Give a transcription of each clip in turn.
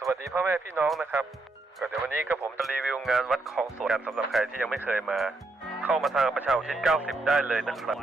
สวัสดีพ่อแม่พี่น้องนะครับก็เดี๋ยววันนี้ก็ผมจะรีวิวงานวัดคลองสวนกันสำหรับใครที่ยังไม่เคยมา เข้ามาทางประชาอุทิศ90 ได้เลยนะครับ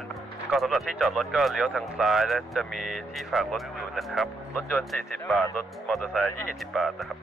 ก็สำหรับที่จอดรถก็เลี้ยวทางซ้าย และจะมีที่ฝากรถอยู่นะครับรถยนต์ 40 บาท รถมอเตอร์ไซค์20 บาทนะครับ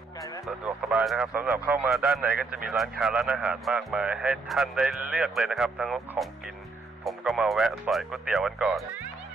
สะดวกสบายนะครับสำหรับเข้ามาด้านในก็จะมีร้านค้าร้านอาหารมากมาย ให้ท่านได้เลือกเลยนะครับ ทั้งของกิน ผมก็มาแวะสอยก๋วยเตี๋ยวกันก่อน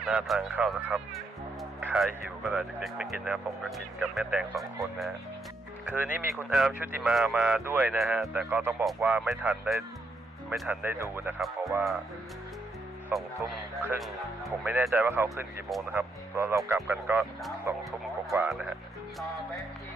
หน้าทางเข้านะครับ ใครหิวก็เลยเด็กๆไม่กินนะครับผมก็กินกับแม่แตงสองคนนะฮะคืนนี้มีคุณอาร์มชุติมามาด้วยนะฮะแต่ก็ต้องบอกว่าไม่ทันได้ไม่ทันได้ดูนะครับ เพราะว่าสองทุ่มครึ่งผมไม่แน่ใจว่าเขาขึ้นกี่โมงนะครับเราเรากลับกันก็สองทุ่มกว่าๆนะฮะ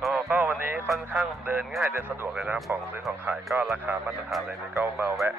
ก็ก็วันนี้ค่อนข้างเดินง่ายเดินสะดวกเลยนะครับของซื้อของขายก็ราคามาตรฐานเลยนี่ก็มาแวะ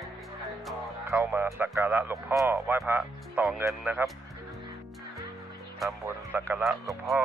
เข้ามาสักการะหลวงพ่อไหว้พระต่อเงินนะครับ ทำบุญสักการะหลวงพ่อ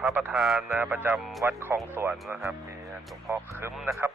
พระประธานนะประจำวัดคลองสวนนะครับ มีหลวงพ่อคึ้มนะครับ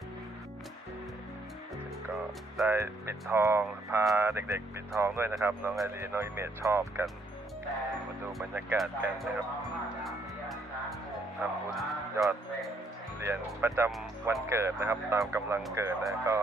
ก็ได้ปิดทองพาเด็กๆ ปิดทองด้วยนะครับ น้องไอรีนน้องอิเมจชอบกันมาดูบรรยากาศกันนะครับทำบุญยอดเหรียญประจำวันเกิดนะครับ ตามกำลังเกิดนะก็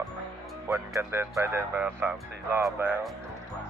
วนกันเดินไปเดินมาสามสี่รอบแล้ว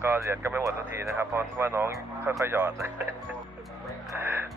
ก็เหรียญก็ไม่หมดสักทีนะครับ เพราะว่าน้องค่อยๆหยอด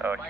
โอเค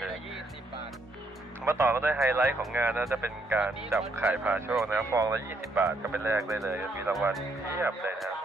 มาต่อก็ด้วยไฮไลท์ของงานนะจะเป็นการจับไข่พาโชคนะครับฟองละ 20 บาทก็เป็นแรกได้เลยมีรางวัลเพียบเลยนะครับ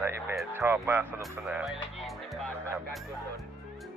นอิเมจชอบมากสนุกสนานนะครับ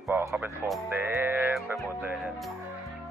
บอกเขาเป็นโฟมเต็มไปหมดเลยฮะ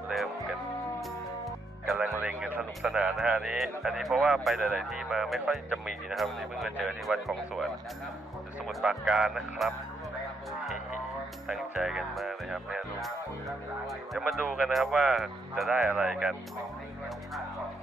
เริ่มกันกำลังเล็งกันสนุกสนานนะฮะนนี้ อันนี้เพราะว่าไปหลาย ๆ ที่มาไม่ค่อยจะมีนะครับวันนี้เพิ่งมาเจอที่วัดของสวนสมุทรปราการนะครับ ตั้งใจกันมากเลยครับแม่ลูกเดี๋ยวมาดูกันนะครับว่าจะได้อะไรกัน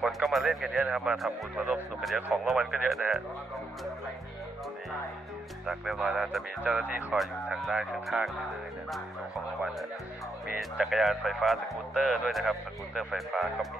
คนก็มาเล่นกันเยอะนะครับ มาทำบุญมาร่วมสนุกกันเยอะของรางวัลก็เยอะนะฮะนี่ตักเรียบร้อยแล้วจะมีเจ้าหน้าที่คอยอยู่ทางด้านข้างๆนี่เลยนะดูของรางวัลนะมีจักรยานไฟฟ้าสกูตเตอร์ด้วยนะครับสกูตเตอร์ไฟฟ้าก็มี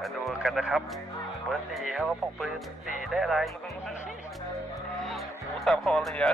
มาดูกันนะครับเบอร์สี่เขาก็บอกเบอร์สี่ได้อะไรหมูสับคอเรือ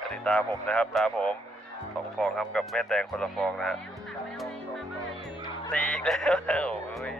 อันนี้ตาผมนะครับ ตาผมสองฟองครับกับแม่แตงคนละฟองนะฮะตีอีกแล้วโอ้ย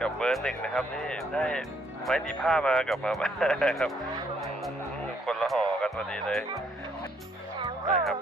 กับเบอร์หนึ่งนะครับ นี่ได้ไม้ตีผ้ามากับมาม่าครับคนละห่อกันพอดีเลยนะครับ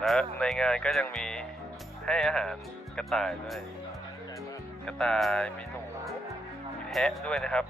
และในงานก็ยังมีให้อาหารกระต่ายด้วย กระต่ายมีหนูมีแพะด้วยนะครับ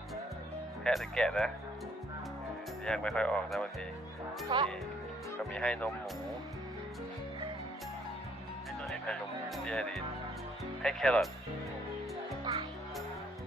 แพะหรือแกะนะ แยกไม่ค่อยออกนะบางทีนี่ก็มีให้นมหมูให้นมหมูที่ไอรีนให้แครอท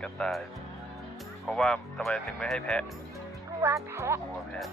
กระต่าย เพราะว่าทำไมถึงไม่ให้แพะกลัวแพ้กลัวแพะ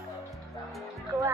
กลัว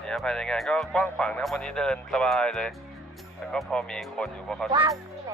เนี่ยภายในงานก็กว้างขวางนะครับวันนี้เดินสบายเลยแล้วก็พอมีคนอยู่เพราะเขาว่างที่ไหน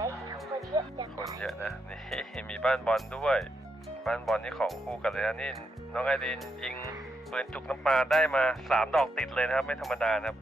คนเยอะจังคนเยอะนะนี่มีบ้านบอลด้วย บ้านบอลนี่ของคู่กันเลยนะนี่น้องไอรีนยิง ปืนจุกน้ำปลาได้มาสามดอกติดเลยนะครับ ไม่ธรรมดานะครับ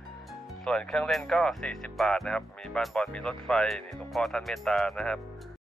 ส่วนเครื่องเล่นก็ 40 บาทนะครับ มีบ้านบอลมีรถไฟนี่หลวงพ่อท่านเมตตานะครับ